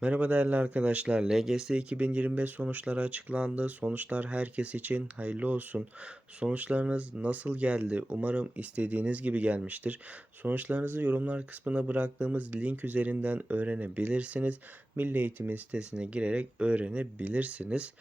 Merhaba değerli arkadaşlar. LGS 2025 sonuçları açıklandı. Sonuçlar herkes için hayırlı olsun. Sonuçlarınız nasıl geldi? Umarım istediğiniz gibi gelmiştir. Sonuçlarınızı yorumlar kısmına bıraktığımız link üzerinden öğrenebilirsiniz. Milli Eğitim sitesine girerek öğrenebilirsiniz.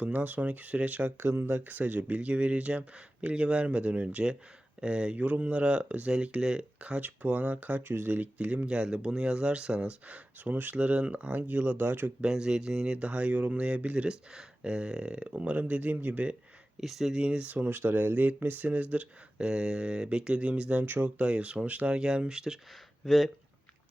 Bundan sonraki süreç hakkında kısaca bilgi vereceğim. Bilgi vermeden önce e, yorumlara özellikle kaç puana kaç yüzdelik dilim geldi bunu yazarsanız sonuçların hangi yıla daha çok benzediğini daha iyi yorumlayabiliriz. E, umarım dediğim gibi istediğiniz sonuçları elde etmişsinizdir. E, beklediğimizden çok daha iyi sonuçlar gelmiştir ve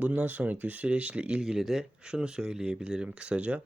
bundan sonraki süreçle ilgili de şunu söyleyebilirim kısaca.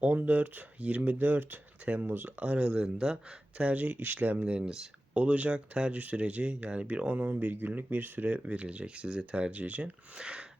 14-24 Temmuz aralığında tercih işlemleriniz olacak. Tercih süreci yani bir 10-11 günlük bir süre verilecek size tercih için.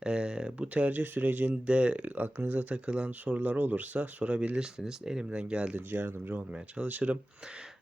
Ee, bu tercih sürecinde aklınıza takılan sorular olursa sorabilirsiniz. Elimden geldiğince yardımcı olmaya çalışırım.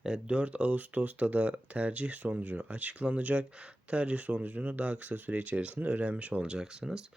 Ee, 4 Ağustos'ta da tercih sonucu açıklanacak. Tercih sonucunu daha kısa süre içerisinde öğrenmiş olacaksınız.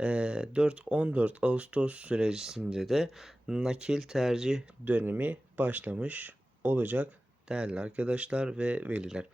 Ee, 4-14 Ağustos sürecinde de nakil tercih dönemi başlamış olacak değerli arkadaşlar ve veliler.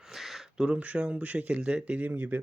Durum şu an bu şekilde. Dediğim gibi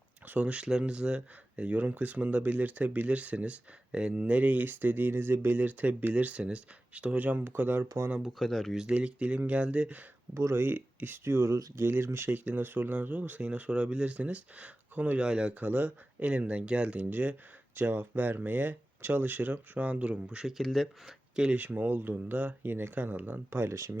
sonuçlarınızı e, yorum kısmında belirtebilirsiniz. E, nereyi istediğinizi belirtebilirsiniz. İşte hocam bu kadar puana bu kadar yüzdelik dilim geldi. Burayı istiyoruz. Gelir mi şeklinde sorularınız olursa yine sorabilirsiniz. Konuyla alakalı elimden geldiğince cevap vermeye çalışırım. Şu an durum bu şekilde. Gelişme olduğunda yine kanaldan paylaşım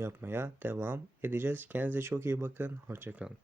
yapmaya devam edeceğiz. Kendinize çok iyi bakın. Hoşçakalın.